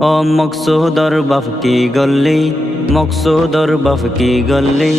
ও মকসুদর বাপ কি গল্লি মকসুদর বাপ কি গল্লি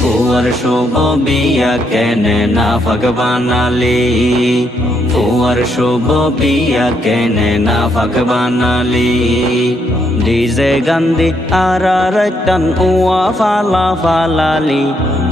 ফুয়ার শুভ বিয়া কেনে না ফাগ বানালি। ফুয়ার শুভ বিয়া কেনে না ফাগ বানালি। ডিজে গান্ধি আর রতন উয়া ফালা ফালালি।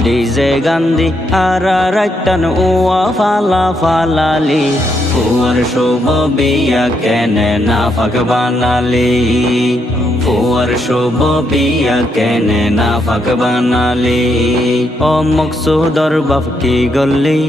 ডিজে গান্ধি আর রতন উয়া ফালা ফালালি। ফুয়ার শুভ বিয়া কেনে না বানালি? ফুয়ার শুভ বিয়া কেনে না বানালি? ও মকসুদর কি গল্লি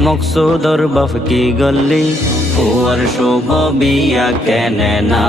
মকসুদর কি গল্লি ফুয়ার শুভ বিয়া কেনে না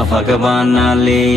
বানালি?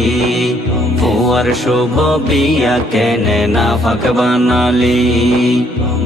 ফুয়ার শুভ বিয়া কেনে না বানালি?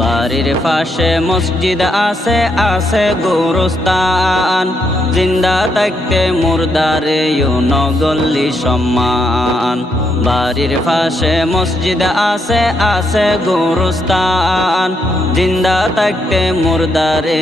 বাড়ির পাশে মসজিদ আছে আছে গোরস্তান জিন্দা থাকতে মুর্দারে নগল্লি সম্মান। বাড়ির পাশে মসজিদ আছে আছে গোরস্তান জিন্দা থাকতে মুর্দারে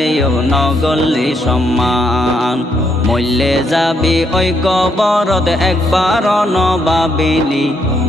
নগল্লি সম্মান। I'm. মূল্যে যাবি ওই কবরত একবার নবাবিলি।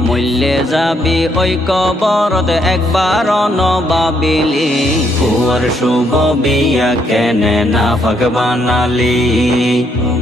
মূল্যে যাবি ওই কবরত একবার নবাবিলি। ফুয়ার শুভ বিয়া কেনে না ফাগ বানালি।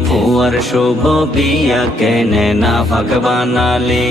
ফুয়ার শুভ বিয়া কেনে না ফাগ বানালি।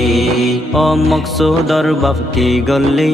ও মকসুদর বাপ কি গল্লি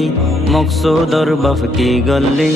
মকসুদর বাপ কি গল্লি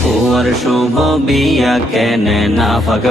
ফুয়ার শুভ বিয়া কেনে না ফাগ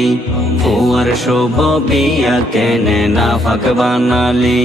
বানালি, ফুয়ার শুভ বিয়া কেনে না ফাগ বানালি।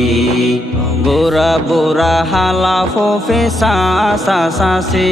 গোরা বোরা হালা ফোফে সাসি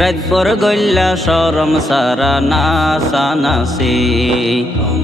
রাতভর গল্লা সরম সারা নাসা নাসি।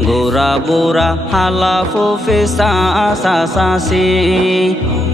গোরা বোরা হালা ফোফে সাসি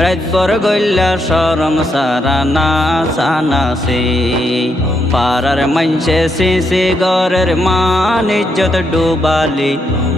রাতভর গল্লা সরম সারা নাসা নাসি। পারার মঞ্চে সিসি গরের মান ইজ্জত ডুবালি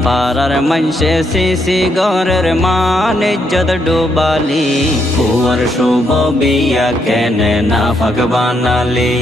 পারার মঞ্চে সিসি গরের মান ইজ্জত ডুবালি ফুয়ার শুভ বিয়া কেনে না ফাগ বানালি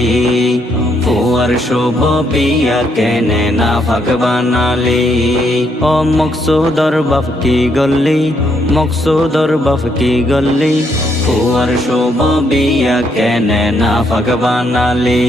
ফুয়ার শুভ বিয়া কেনে না ফাগ বানালি ও মকসুদর বাপ কি গল্লি মকসুদর বাপ কি গল্লি ফুয়ার শুভ বিয়া কেনে না বানালি?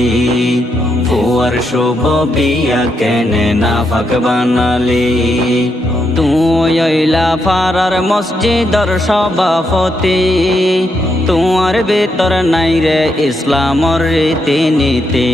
ফুয়ার শুভ বিয়া কেনে না ফাগ বানালি? তুই অইলা ফারার মসজিদর সভাপতি। তোমার ভিতর নাই রে ইসলামর রীতি নীতি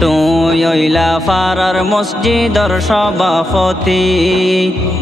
তুই অইলা ফারার মসজিদর সভাপতি।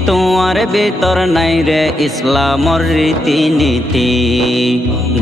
তোমার ভিতর নাই রে ইসলামর রীতি নীতি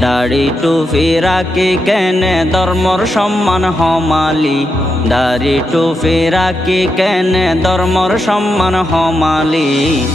দাড়ি টুফি রাখি কেনে ধর্মর সম্মান হমালি? দাড়ি টুফি রাখি কেনে ধর্মর সম্মান হমালি?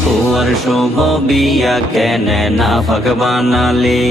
ফুয়ার শুভ বিয়া কেনে না ফাগ বানালি?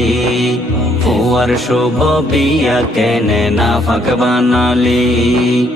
ফুয়ার শুভ বিয়া কেনে না ফাগ বানালি?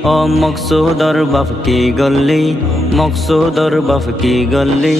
ও মকসুদর বাপ কি গল্লি মকসুদর বাপ কি গল্লি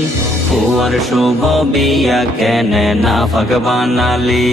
ফুয়ার শুভ বিয়া কেনে না ফাগ বানালি।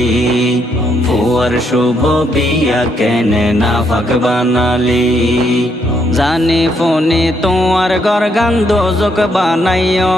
ফুয়ার শুভ বিয়া কেনে না ফাগ বানালি। জানি ফোনে তোমার গর গান্ধ যোগ বানাইও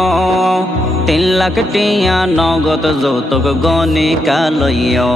তিন লাখ টিয়া নগদ যৌতুক গনি কালইও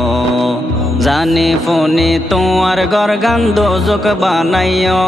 জানি ফোনে তোমার গর গান্ধ যোগ বানাইও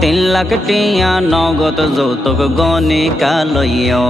তিন লাখ টিয়া নগদ যৌতুক গনি কালইও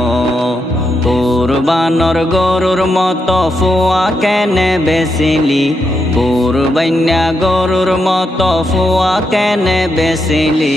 কুরবানর গরুর মতো ফুয়া কেনে বেসিলি? কুরবাইনা গরুর মতো ফুয়া কেনে বেসিলি?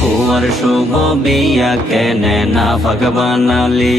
ফুয়ার শুভ বিয়া কেনে না ফাগ বানালি?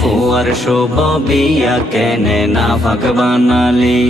ফুয়ার শুভ বিয়া কেনে না ফাগ বানালি?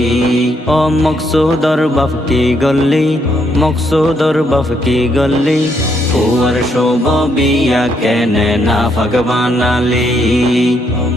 ও মকসুদর বাপ কি গল্লি বাপ কি গল্লি ফুয়ার শুভ বিয়া কেনে না ফাগ বানালি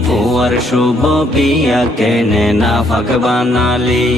ফুয়ার শুভ বিয়া কেনে না ফাগ বানালি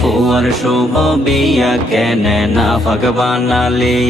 ফুয়ার শুভ বিয়া কেনে না ফাগ বানালি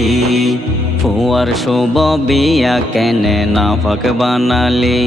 ফুয়ার শুভ বিয়া কেনে না ফাগ বানালি